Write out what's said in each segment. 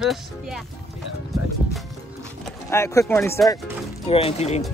for this? Yeah. Yeah, All right, quick morning start. Here at ATV.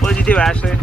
What did you do, Ashley?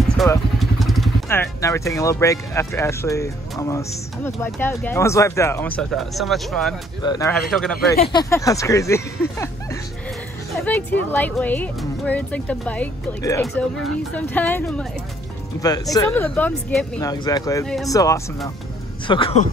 Let's go though. All right, now we're taking a little break after Ashley almost almost wiped out, guys. Almost wiped out. Almost wiped out. So much fun, but never having coconut break. That's crazy. I feel like too lightweight, where it's like the bike like Yeah. takes over me sometimes. I'm like, but like so, some of the bumps get me. no, exactly. Am- so awesome though. So cool.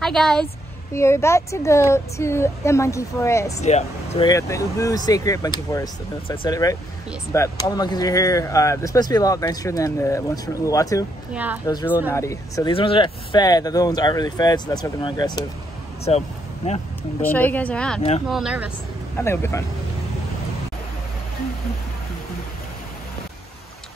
Hi guys, we are about to go to the monkey forest. Yeah. So we're here at the Ubud Sacred Monkey Forest. I think I said it right. Yes. But all the monkeys are here. Uh, they're supposed to be a lot nicer than the ones from Uluwatu. Yeah. Those are a little So- naughty. So these ones are fed. The other ones aren't really fed, so that's why they're more aggressive. So yeah. I'm I'll show you guys around. Yeah. I'm a little nervous. I think it'll be fun.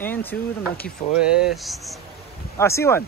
Into the monkey forest. Oh, I see one.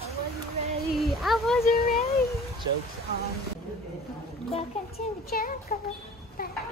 I wasn't ready. I wasn't ready. Jokes. Welcome to the jungle. Ba, ba,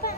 ba.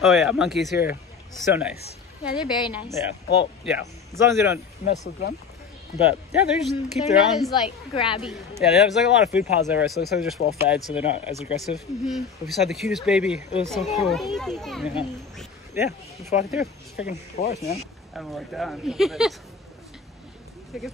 Oh yeah, monkeys here. So nice. Yeah, they're very nice. Yeah. Well, yeah. As long as you don't mess with them. But yeah, they just keep. They're their not own. as like grabby. Yeah, there's like a lot of food piles everywhere, so it looks like they're just well fed, so they're not as aggressive. Mm-hmm. But we saw the cutest baby. It was so cool. Yeah. Yeah, just walking through. It's freaking forest, man. I haven't worked out. in a couple days.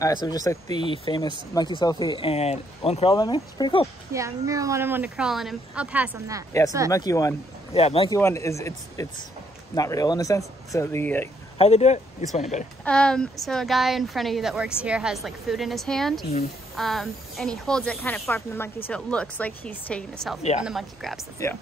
Alright, so we just like the famous monkey selfie and one crawl on me. It's pretty cool. Yeah, I remember wanting one to crawl on him. I'll pass on that. Yeah, so the monkey one, yeah, monkey one is it's it's not real in a sense. So the uh, how they do it, explain it better. Um, so a guy in front of you that works here has like food in his hand, Mm-hmm. um, and he holds it kind of far from the monkey, so it looks like he's taking a selfie, Yeah. and the monkey grabs the food. Yeah,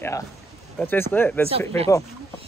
yeah, that's basically it. That's pretty, pretty cool,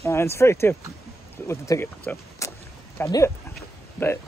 and it's free too with the ticket. So gotta do it, but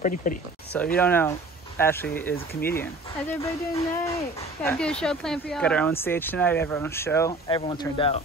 pretty pretty. So if you don't know, Ashley is a comedian. How's everybody doing tonight? Gotta do a show plan for y'all. Got our own stage tonight. We have our own show. Everyone turned out.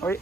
Where,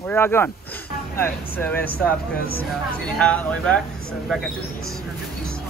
where y'all going? Alright, so we had to stop because you know it's getting hot on the way back. So we're back at Fifties or Fifties.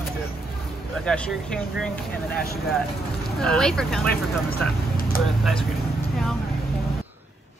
I got sugar cane drink, and then Ashley got A wafer cone. Uh, wafer cone this time with ice cream. Yeah.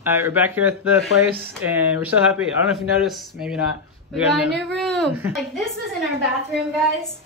Alright, we're back here at the place, and we're so happy. I don't know if you noticed, maybe not. We got got a new room. like this was in our bathroom, guys,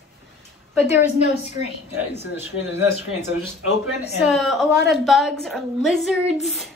but there was no screen. Yeah, you see the screen. There's no screen, so it's just open. And So a lot of bugs or lizards,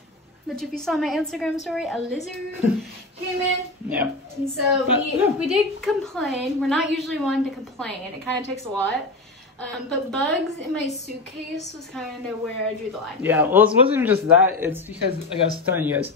which if you saw my Instagram story, a lizard came in. yeah, And so But, we, yeah. we did complain. We're not usually one to complain. It kind of takes a lot. Um, but bugs in my suitcase was kind of where I drew the line. Yeah, well, it wasn't even just that. It's because, like I was telling you guys,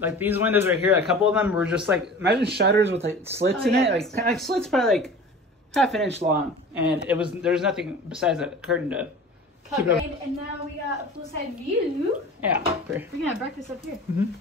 like these windows right here, a couple of them were just like imagine shutters with like slits Oh, in yeah, it, like kind of like slits probably like half an inch long, and it was there's nothing besides a curtain to Keep Covered. it And now we got a full side view. yeah. for- We're gonna have breakfast up here. Mm-hmm.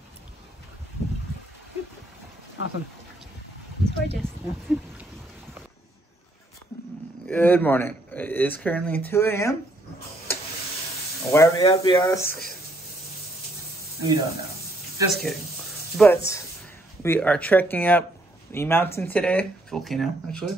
Awesome. It's gorgeous. Good morning. It is currently 2 a.m. Why are we up, you ask? We don't know. Just kidding. But we are trekking up the mountain today. Volcano, actually.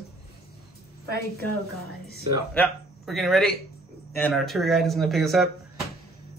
Ready go, guys. So, yeah, we're getting ready. And our tour guide is going to pick us up.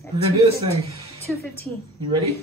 We're going to do this thing. 215. You ready?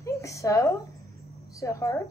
I think so. Is it hard?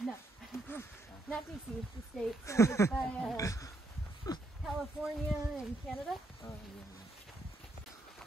No. Not DC, it's the state. So it's by uh, California and Canada.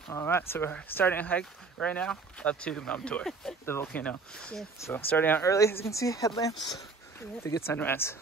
All right, so we're starting a hike right now up to Mount Batur, the volcano. Yes. So starting out early, as you can see, headlamps Yep. to get sunrise.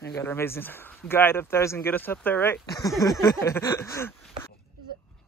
And we got our amazing guide up there who's gonna get us up there, right? Is it,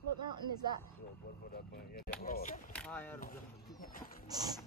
what mountain is that?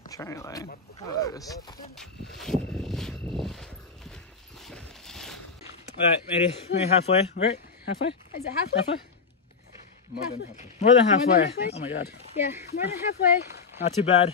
Trying line. Oh, there it is. All right, made it, made it halfway. Right? Halfway? Is it halfway? Halfway? More than happy. More than More halfway. than halfway? Oh my god. Yeah, more than halfway. Not too bad.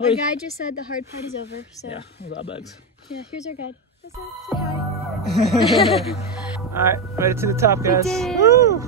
Our guide just said the hard part is over, so Yeah, a lot of bugs. yeah, here's our guide. Say hi. All right, made it to the top, guys. did. Woo!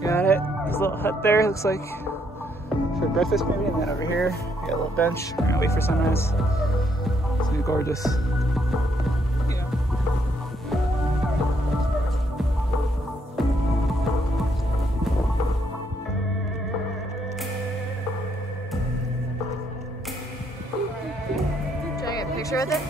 Got it. This little hut there looks like for breakfast maybe, and then over here, we got a little bench. We're gonna wait for sunrise. It's gonna be gorgeous. Picture with it?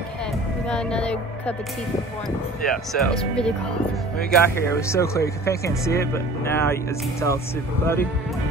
Okay, we got another cup of tea for warmth. Yeah. So It's really cold. when we got here, it was so clear. You can't, can't see it, but now, as you can tell, it's super cloudy,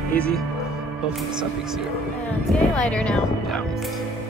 hazy. Hopefully, the sun peaks here. Uh, it's getting lighter now. Yeah.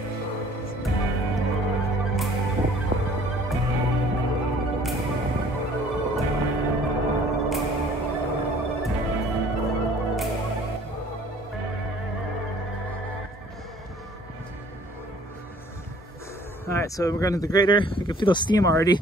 All right, so we're going to the crater. You can feel the steam already.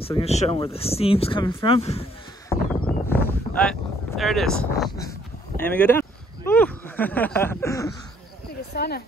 So I'm gonna show them where the steam's coming from. All right, there it is. And we go down. Woo! Like a sauna.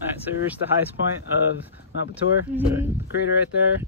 All right, so we reached the highest point of Mount Batur. Mhm. The crater right there.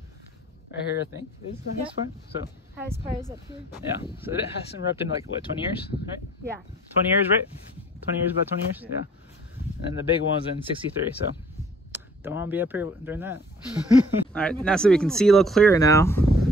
Right here, I think, is the highest point. So, Highest part is up here. yeah. So it hasn't erupted in like, what, 20 years, right? Yeah. 20 years, right? 20 years, about 20 years? Yeah. And the big one was in 63, so don't want to be up here during that. All right, now so we can see a little clearer now.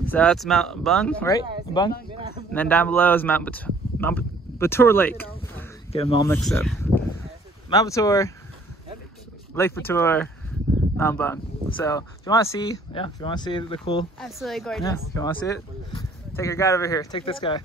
So that's Mount Bung, right? Bung? And then down below is Mount, Bat- Mount Batur Lake. Get them all mixed up. Mount Batur, Lake Batur, Mount Bung. So if you want to see, yeah, if you want to see the cool, Absolutely yeah, gorgeous. if you want to see it, take your guy over here. Take this guy.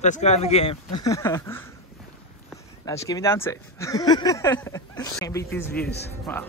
Best guy in the game. now just get me down safe. Can't beat these views. Wow.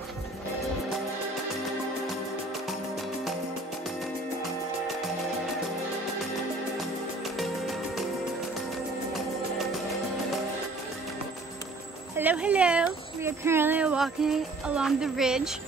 Hello, hello. We are currently walking along the ridge.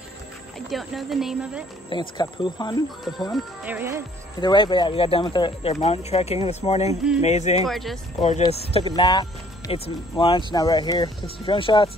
I don't know the name of it. I think it's Campuhan. Campuhan. There it is. Either way, but yeah, we got done with our, their mountain trekking this morning. Mm-hmm. Amazing. Gorgeous. Gorgeous. Took a nap, ate some lunch. Now right here. Took some drone shots.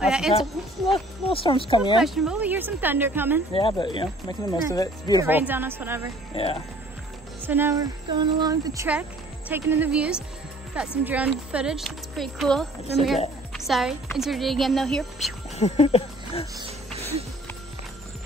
Oh, yeah, and some little, little storms coming in. questionable. We hear some thunder coming. Yeah, but you know, making the most of it. It's If it rains on us, whatever. Yeah. So now we're going along the trek, taking in the views. Got some drone footage. That's pretty cool. just From said here. Sorry, insert it again though here.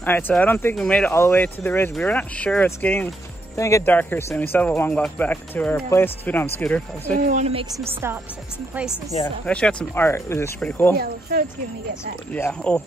All right, so I don't think we made it all the way to the ridge. We were not sure. It's getting, it's gonna get darker soon. We still have a long walk back to our Yeah. place. We don't have a scooter, And we want to make some stops at some places. Yeah, so- we actually got some art, which is pretty cool. Yeah, we'll show it to you when we get back. Yeah. Oh.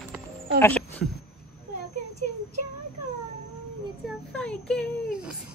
Um, actually- Welcome to Jargon. It's a fight games.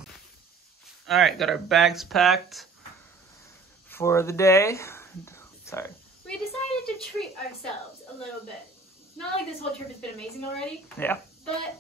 all right. Got our bags packed for the day. Sorry. We decided to treat ourselves a little bit. Not like this whole trip has been amazing already, Yeah. but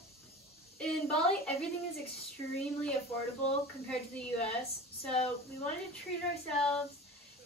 in Bali, everything is extremely affordable compared to the US. So we wanted to treat ourselves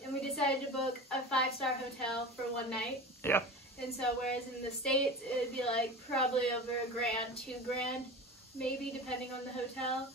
and we decided to book a five star hotel for one night. Yeah. And so, whereas in the States, it'd be like probably over a grand, two grand, maybe, depending on the hotel.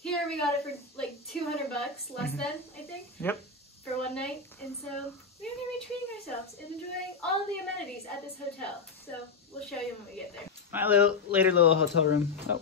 Here we got it for like 200 bucks, less mm-hmm. than, I think, Yep. for one night. And so, we're gonna be treating ourselves and enjoying all the amenities at this hotel. So, we'll show you when we get there. My little later little hotel room. Oh.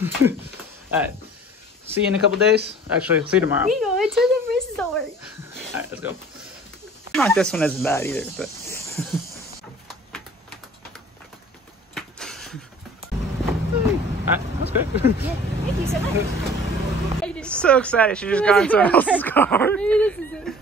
all right. See you in a couple days. Actually, see you tomorrow. We go into the resort. All right, let's go. Not this one isn't bad either, but. Alright, that's good. Thank you so much. I did. so excited. She just got into someone else's car. Maybe this is it.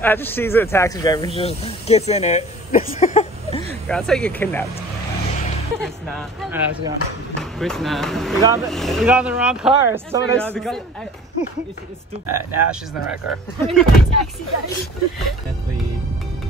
After she's a taxi driver, she just gets in it. I'll take you kidnapped. Krishna. Uh, how's it going? Krishna. We got, the, we got in the wrong car. Someone right. else. because I, it's, it's too Alright, now she's in the right car. I'm in my taxi, guys. every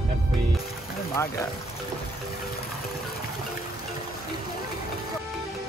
every Oh my god.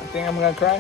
I think I'm gonna cry.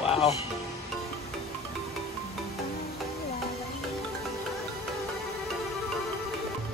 Wow.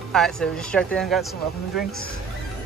Alright, so we just checked in, got some welcome drinks.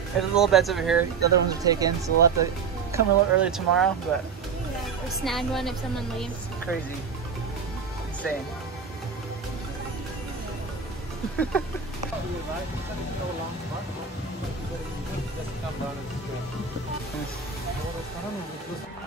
We have the little beds over here. The other ones are taken, so we'll have to come a little early tomorrow, but yeah, Or snag one if someone leaves. crazy. Insane.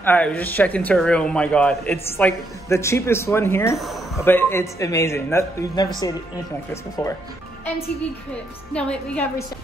All right, we just checked into a room. Oh my god, it's like the cheapest one here, but it's amazing. That we've never seen anything like this before. MTV Cribs. No, wait, we got restart.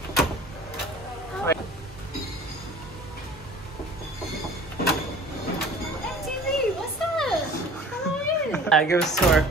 MTV, what's up? Come on in. All right, give us a tour.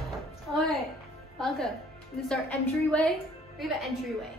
Alright, welcome. This is our entryway. We have an entryway.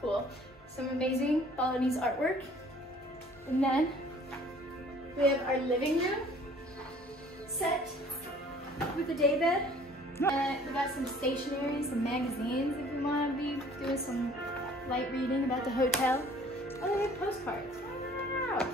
Cool. Some amazing Balinese artwork. And then we have our living room set with a day bed. And uh, we got some stationery, some magazines if you want to be doing some light reading about the hotel. Oh, they have postcards. Wow.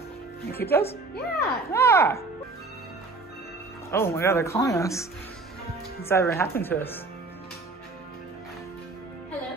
You keep those? Yeah. Ah! Oh my god, they're calling us. What's ever happened to us? Hello.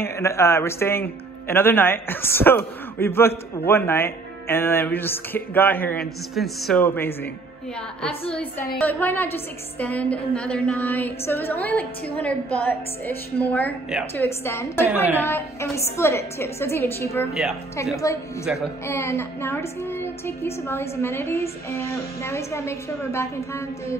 And uh, we're staying another night, so we booked one night, and then we just got here, and it's just been so amazing. Yeah, absolutely stunning. Like, why not just extend another night? So it was only like 200 bucks ish more Yeah. to extend. Like, why not? And we split it too, so it's even cheaper. Yeah. Technically. yeah, exactly. And now we're just gonna take use of all these amenities, and now we just gotta make sure we're back in time to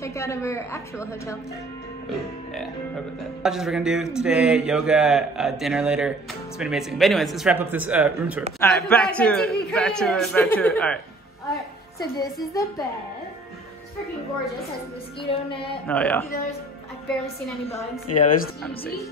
check out of our actual hotel. Ooh, yeah, how about that? Lodges we're gonna do today, yoga, uh, dinner later. It's been amazing. But anyways, let's wrap up this uh, room tour. All right, Welcome back back to to it, back to it, back to it. All right. All right, so this is the bed. It's freaking gorgeous. Has a mosquito net. Oh, yeah. There's- I've barely seen any bugs. Yeah, there's. It.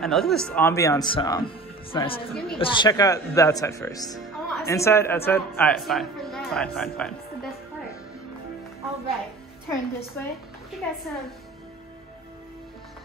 And look at this ambiance sound. It's nice. it's Let's check out the outside first. I seen Inside, outside? last. Alright, fine. it for last. Fine, fine, fine. That's the best part. All right, turn this way. We got some,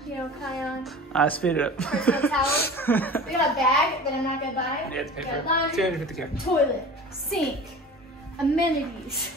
you know, Kion Uh, speed it up. personal towels. We got a bag that I'm not gonna buy. Yeah, it's paper. laundry, 250k. toilet, sink, amenities.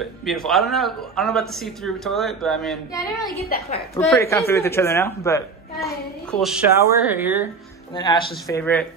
But beautiful. I don't know. I don't know about the see-through toilet, but I mean, Yeah, I didn't really get that part. we're pretty comfy with each other now. But. Guys, cool shower here, and then Ash's favorite,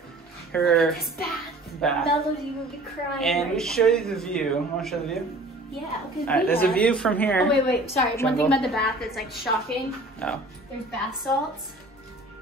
her bath. bath. Melody will be crying. And right we show you the view. Want to show the view? Yeah, okay. All right, there's a view from here. Oh wait, wait. Sorry. One thing about the bath that's like shocking. Oh, There's bath salts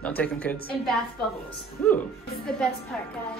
don't take them, kids. and bath bubbles. Ooh. This is the best part, guys.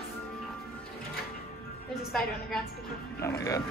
There's a spider on the ground. so be careful. Oh my god.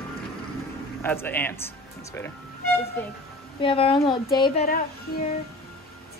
That's an ant. That's better. It's big. We have our own little day bed out here.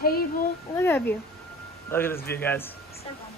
Table. Look at that view. Look at this view, guys. Step on it.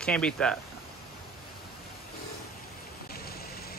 Can't beat that.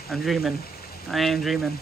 I'm dreaming. I am dreaming.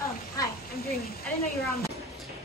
Oh, hi. I'm dreaming. I didn't know you were on.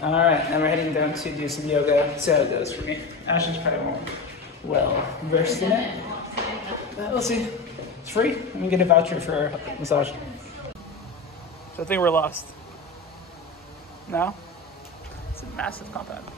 All right, now we're heading down to do some yoga. See how it goes for me. Ashley's probably more well versed in it. But we'll see. It's free. We can get a voucher for a massage. So I think we're lost. No? It's a massive compound.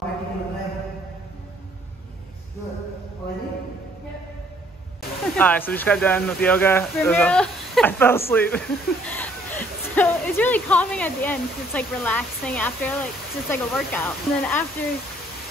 Alright, so we just got done with yoga. It Ramiro. I fell asleep. So it's really calming at the end it's like relaxing after, like just like a workout. And then after,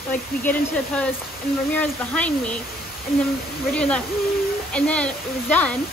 like we get into the pose and Ramiro's behind me, and then we're doing the, hmm, and then it was done.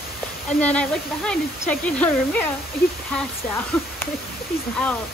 And then I looked behind to check in on Ramiro. He passed out. he's out.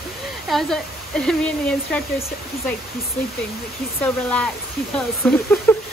And I was like, and me and the instructor, he's like, he's sleeping. Like he's so relaxed. He fell asleep.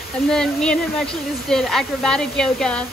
and then me and him actually just did acrobatic yoga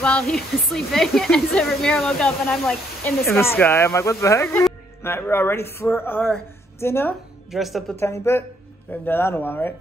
while he was sleeping. and so Ramiro woke up and I'm like in the sky. in the sky. I'm like, what the heck? All right, we're all ready for our dinner. Dressed up a tiny bit. We haven't done that in a while, right?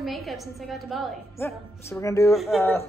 No, I haven't worn makeup since I got to Bali. So. Yeah. So we're gonna do. Uh,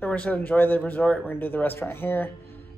we're just gonna enjoy the resort. We're gonna do the restaurant here,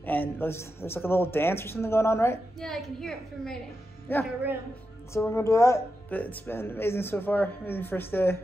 and there's there's like a little dance or something going on, right? Yeah, I can hear it from right in Yeah. our room. So we're gonna do that. But it's been amazing so far. Amazing first day.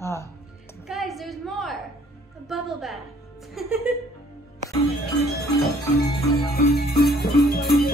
Ah. Guys, there's more. A bubble bath.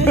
All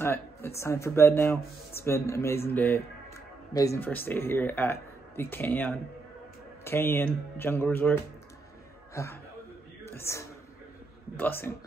right, it's time for bed now. It's been an amazing day, amazing first day here at the Kayon Kayon Jungle Resort. It's blessing.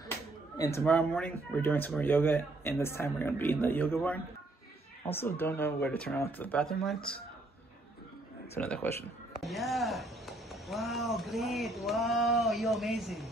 And tomorrow morning, we're doing some more yoga, and this time we're going to be in the yoga barn. Also, don't know where to turn off the bathroom lights. That's another question. Yeah. Wow, great. Wow, you're amazing.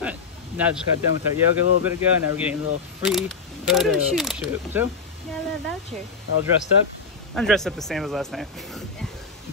Alright, now just got done with our yoga a little bit ago. Now we're getting a little free photo, Photo shoot. shoot. So, Yeah, that voucher. we're all dressed up. I'm dressed up the same as last night.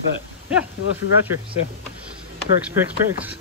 But yeah, a little free voucher. So perks, perks, perks.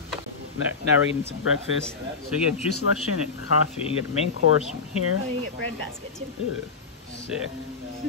There, now we're getting some breakfast. So you get juice selection and coffee. You get a main course from here. Oh, you get bread basket too. Ooh, sick.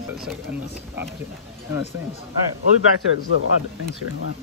So it's like endless, opposite, endless things. All right, we'll be back to it. There's a little odd things here. Wow.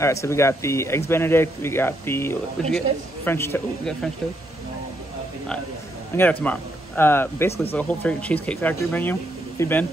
All right, so we got the eggs Benedict. We got the what would you get? French toast. We got French toast. All right, I'm gonna have tomorrow. Uh, basically, it's like a whole Favorite cheesecake factory menu. If you've been,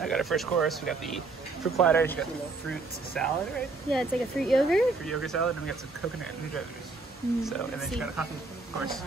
I got a first course. We got the fruit platters. You got the fruit salad, right? Yeah, it's like a fruit yogurt. Fruit yogurt salad, and we got some coconut and ginger. So, and then you got a coffee, of course.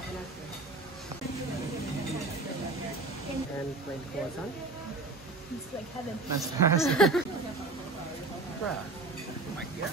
And plain croissant. It's like heaven. That's fast. Bruh. Oh my god.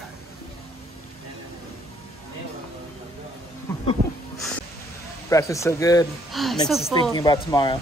Breakfast so good. Makes so us full. thinking about tomorrow.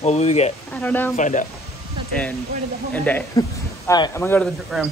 What will we get? I don't know. Find out. That's And it. The and day. Alright, I'm gonna go to the room.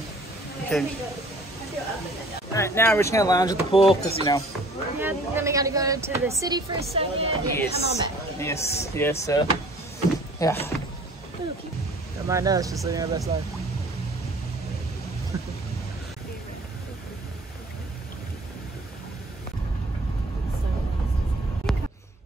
Change. Alright, now we're just gonna lounge at the pool because you know. Yeah, then we gotta go to the city for a second. and Yes. Come on back. Yes. Yes. So. Yeah. Ooh, mind us, just living our best life.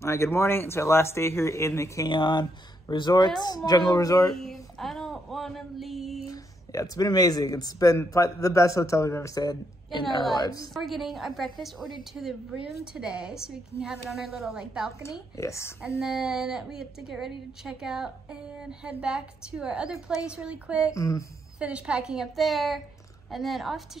All right, good morning. It's our last day here in the Kayon Resorts, Jungle Resort. I don't want to leave. Yeah, it's been amazing. It's been the best hotel we've ever stayed in, In our, our lives. lives. We're getting our breakfast ordered to the room today, so we can have it on our little like balcony. Yes. And then we have to get ready to check out and head back to our other place really quick. Mm. Finish packing up there, and then off to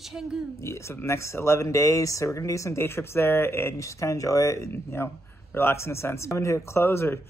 Canggu. Yeah, so the next 11 days. So we're going to do some day trips there and just kind of enjoy it and, you know, relax in a sense. Coming to a close or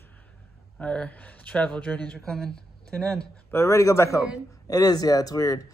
our travel journeys are coming to an end. But we're ready to go back home. It is, yeah, it's weird.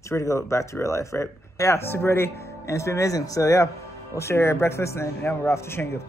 It's weird to go back to real life, right? Yeah, super ready. And it's been amazing. So yeah, we'll share our breakfast and then now we're off to Canggu.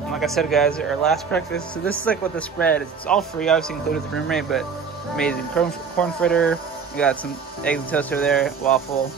Like I said, guys, our last breakfast. So this is like what the spread is. It's all free, obviously included the room rate, but amazing. Corn, corn fritter. We got some eggs and toast over there, waffle.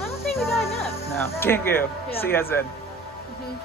I don't think we got enough. No. Canggu. Yeah. See you guys then. Mhm.